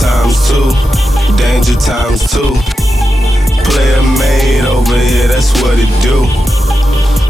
times two, danger times two. Player made over here, that's what it do.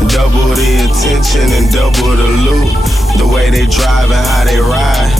Double the attention and double the loot. The way they drive and how they ride,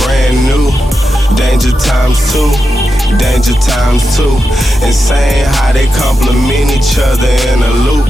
brand new. Danger times two, danger times two. Insane how they complement each other in a loop.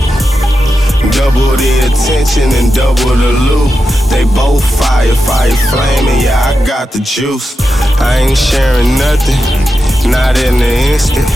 Double the attention and double the loot. They both fire, fire flaming. Yeah, I got the juice. I ain't sharing nothing, not in an instant.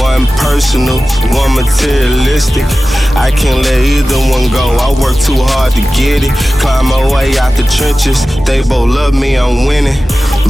One personal, one materialistic. I can't let either one go. I work too hard to get it. Climb my way out the trenches. They both love me, I'm winning.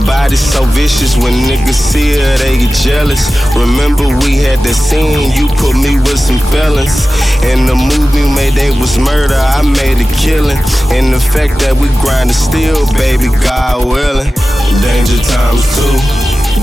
Body so vicious when niggas see her, they get jealous. Remember we had that scene, you put me with some felons. In the movie made they was murder, I made a killing. And the fact that we grindin' still, baby, God willing. Danger times two,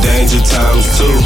danger times two.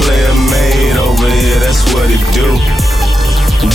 Player made over here, that's what it do.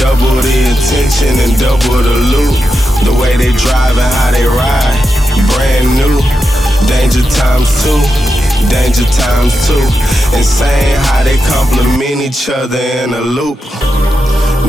Double the attention and double the loot. The way they drive and how they ride, brand new. Danger times two, danger times two. Insane how they compliment each other in a loop.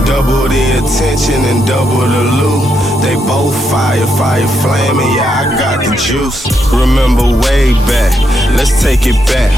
Double the attention and double the loot. They both fire, fire flaming. Yeah, I got the juice. Remember way back, let's take it back.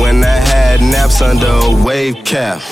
When I had naps under a wave cap.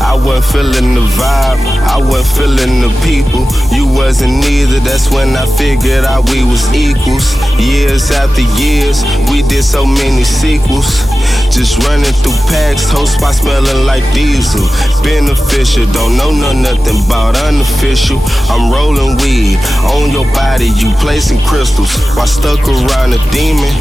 I wasn't feeling the vibe, I wasn't feeling the people. You wasn't either, that's when I figured out we was equals. Years after years, we did so many sequels. Just running through packs, whole spot smelling like diesel. Beneficial, don't know no nothing about unofficial. I'm rolling weed on your body, you placing crystals. While stuck around a demon,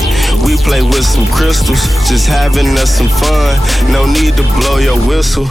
we play with some crystals. Just having us some fun, no need to blow your whistle.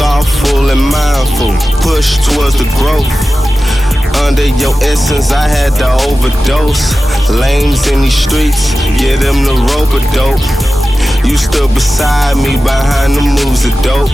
Thoughtful and mindful, push towards the growth. Under your essence, I had to overdose. Lames in these streets, get them the rope a dope. You stood beside me behind the moves of dope.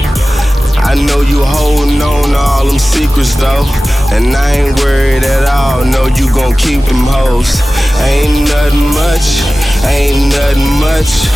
I know you holding on to all them secrets though. And I ain't worried at all, know you gon' keep them hoes. Ain't nothing much, ain't nothing much.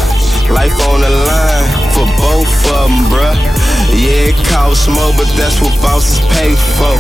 Life on the line for both of them, bruh. Yeah, it costs more, but that's what bosses pay for.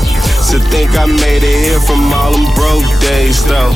To think I made it here from all them broke days, though.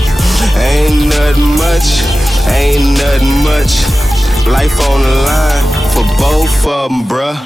Ain't nothing much, ain't nothing much. Life on the line for both of them, bruh.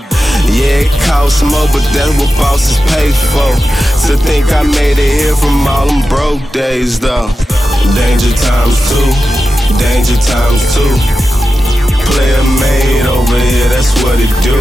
Yeah, it costs more, but that's what bosses pay for. To think I made it here from all them broke days, though. Danger times two, danger times two. Player made over here, that's what it do.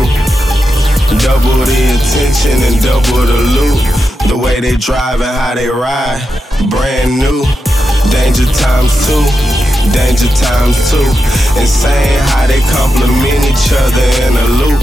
Double the attention and double the loot. The way they drive and how they ride, brand new. Danger times two, danger times two. Insane how they complement each other in a loop.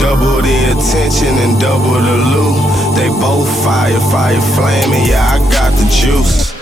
Double the attention and double the loot. They both fire, fire flaming. Yeah, I got the juice.